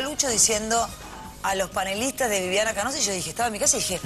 Lucho diciendo a los panelistas de Viviana Canosa y yo dije, estaba en mi casa y dije,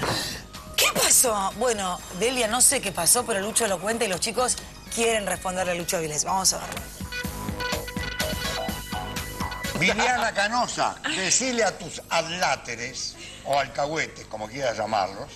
¿qué pasó? Bueno, Delia, no sé qué pasó, pero Lucho lo cuenta y los chicos quieren responderle a Lucho Avilés. Vamos a verlo. Viviana Canosa, decirle a tus adláteres, o alcahuetes, como quieras llamarlos,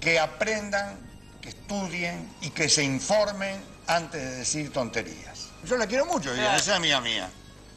que aprendan, que estudien y que se informen antes de decir tonterías. Yo la quiero mucho, Viviana, esa es amiga mía.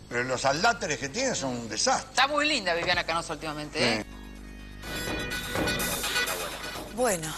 Pero los aldáteres que tiene son un desastre. Está muy linda Viviana Canosa últimamente, ¿eh? Bueno,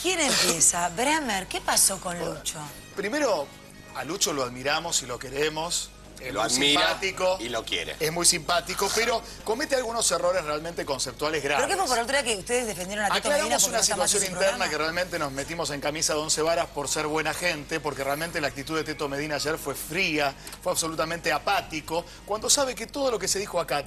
¿quién empieza? Bremer, ¿qué pasó con Lucho? Primero, a Lucho lo admiramos y lo queremos. Es Lo muy admira simpático. y lo quiere. Es muy simpático, pero comete algunos errores realmente conceptuales graves. ¿Pero qué fue por la otra que ustedes defendieron a Tito Medina Aclaramos una no situación interna programa? que realmente nos metimos en camisa de once varas por ser buena gente, porque realmente la actitud de Teto Medina ayer fue fría, fue absolutamente apático, cuando sabe que todo lo que se dijo acá,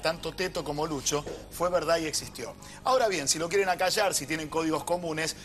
tanto Teto como Lucho, fue verdad y existió. Ahora bien, si lo quieren acallar, si tienen códigos comunes,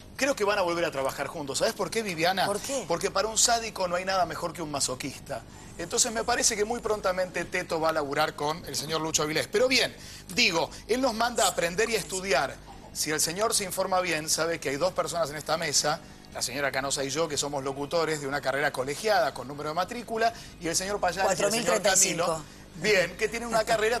creo que van a volver a trabajar juntos. ¿Sabes por qué, Viviana? ¿Por qué? Porque para un sádico no hay nada mejor que un masoquista. Entonces me parece que muy prontamente Teto va a laburar con el señor Lucho Avilés. Pero bien, digo, él nos manda a aprender y a estudiar. Si el señor se informa bien, sabe que hay dos personas en esta mesa, la señora Canosa y yo, que somos locutores de una carrera colegiada con número de matrícula, y el señor Payán y el señor 4035. Camilo, bien, que tiene una carrera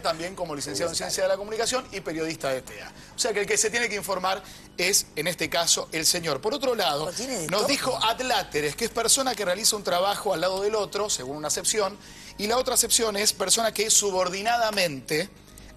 también como licenciado en Ciencia de la Comunicación y periodista de TEA. O sea que el que se tiene que informar es, en este caso, el señor. Por otro lado, nos dijo adláteres, que es persona que realiza un trabajo al lado del otro, según una acepción, y la otra acepción es persona que subordinadamente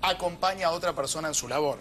acompaña a otra persona en su labor.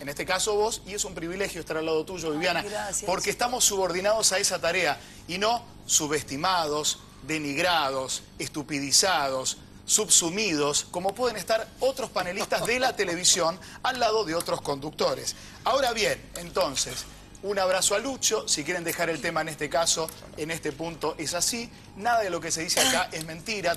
En este caso vos, y es un privilegio estar al lado tuyo, Viviana, porque estamos subordinados a esa tarea y no subestimados, denigrados, estupidizados, subsumidos, como pueden estar otros panelistas de la televisión al lado de otros conductores. Ahora bien, entonces, un abrazo a Lucho, si quieren dejar el tema en este caso, en este punto es así, nada de lo que se dice acá es mentira,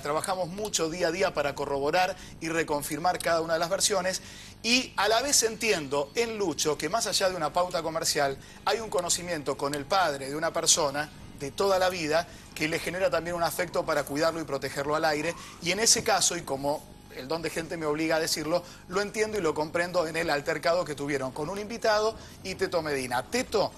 trabajamos mucho día a día para corroborar y reconfirmar cada una de las versiones. Y a la vez entiendo en Lucho que más allá de una pauta comercial hay un conocimiento con el padre de una persona de toda la vida que le genera también un afecto para cuidarlo y protegerlo al aire. Y en ese caso y como el don de gente me obliga a decirlo, lo entiendo y lo comprendo en el altercado que tuvieron con un invitado y Teto Medina. Teto,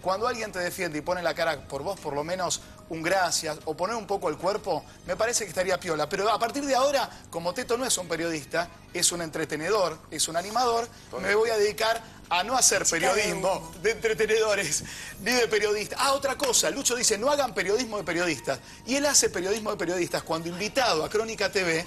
cuando alguien te defiende y pone la cara por vos, por lo menos un gracias o poner un poco el cuerpo, me parece que estaría piola. Pero a partir de ahora, como Teto no es un periodista, es un entretenedor, es un animador, me voy a dedicar a no hacer periodismo de entretenedores ni de periodistas. Ah, otra cosa, Lucho dice, no hagan periodismo de periodistas. Y él hace periodismo de periodistas cuando invitado a Crónica TV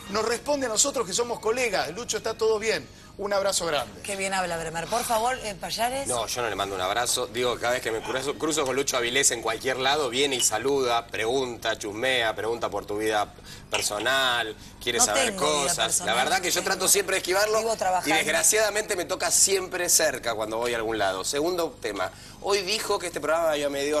nos responde a nosotros que somos colegas. Lucho, está todo bien. Un abrazo grande. Qué bien habla Bremer. Por favor, eh, Payares. No, yo no le mando un abrazo. Digo que cada vez que me cruzo, cruzo con Lucho Avilés en cualquier lado, viene y saluda, pregunta, chusmea, pregunta por tu vida personal, quiere No saber cosas. personal, La verdad que yo trato siempre de esquivarlo. Vivo trabajando. Y desgraciadamente me toca siempre cerca cuando voy a algún lado. Segundo tema. Hoy dijo que este programa había medio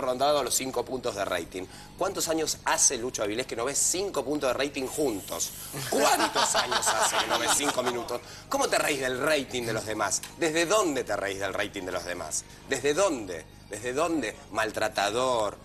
rondado a los cinco puntos de rating. ¿Cuántos años hace Lucho Avilés que no ves cinco puntos de rating juntos? ¿Cuántos años hace que no ves cinco minutos? ¿Cómo te reís del rating de los demás? ¿Desde dónde te reís del rating de los demás? ¿Desde dónde? ¿Desde dónde? Maltratador,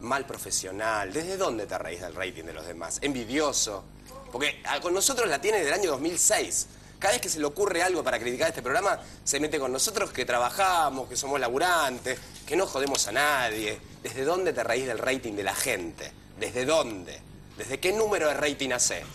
mal profesional. ¿Desde dónde te reís del rating de los demás? Envidioso. Porque con nosotros la tiene del año 2006. Cada vez que se le ocurre algo para criticar este programa, se mete con nosotros que trabajamos, que somos laburantes, que no jodemos a nadie. ¿Desde dónde te reís del rating de la gente? ¿Desde dónde? ¿Desde qué número de rating haces?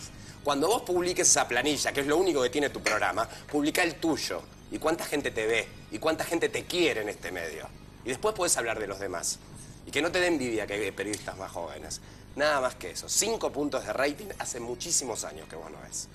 Cuando vos publiques esa planilla, que es lo único que tiene tu programa, publica el tuyo. ¿Y cuánta gente te ve? ¿Y cuánta gente te quiere en este medio? Y después puedes hablar de los demás. Y que no te dé envidia que hay periodistas más jóvenes. Nada más que eso. Cinco puntos de rating hace muchísimos años que vos no ves.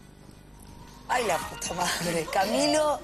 Ay, la puta madre. Camilo,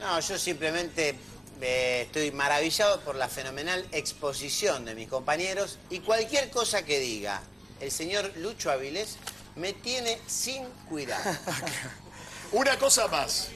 No, yo simplemente eh, estoy maravillado por la fenomenal exposición de mis compañeros y cualquier cosa que diga el señor Lucho Avilés me tiene sin cuidado. Una cosa más.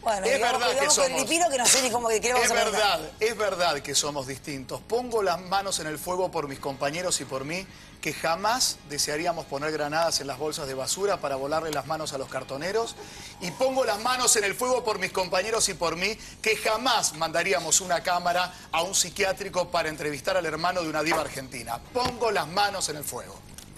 bueno, Es digamos, verdad que somos- el Lipino que no sé ni cómo que queremos Es verdad, es verdad que somos distintos. Pongo las manos en el fuego por mis compañeros y por mí, que jamás desearíamos poner granadas en las bolsas de basura para volarle las manos a los cartoneros. Y pongo las manos en el fuego por mis compañeros y por mí, que jamás mandaríamos una cámara a un psiquiátrico para entrevistar al hermano de una diva argentina. Pongo las manos en el fuego.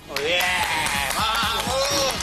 Muy bien, vamos.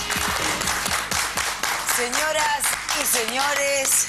Señoras y señores,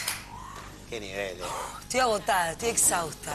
Qué nivel, eh. estoy agotada, estoy exhausta.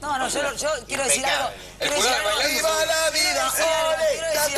No, no, yo, yo quiero decir algo. Quiero decir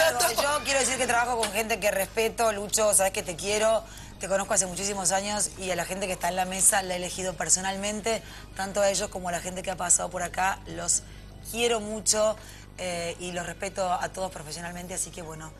algo. Yo quiero decir que trabajo con gente que respeto, Lucho, sabes que te quiero, te conozco hace muchísimos años y a la gente que está en la mesa la he elegido personalmente, tanto a ellos como a la gente que ha pasado por acá, los quiero mucho eh, y los respeto a todos profesionalmente, así que bueno,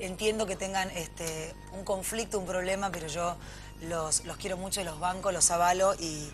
entiendo que tengan este, un conflicto, un problema, pero yo los, los quiero mucho, los banco, los avalo y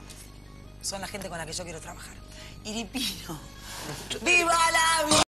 son la gente con la que yo quiero trabajar. Iripino, ¡viva la vida!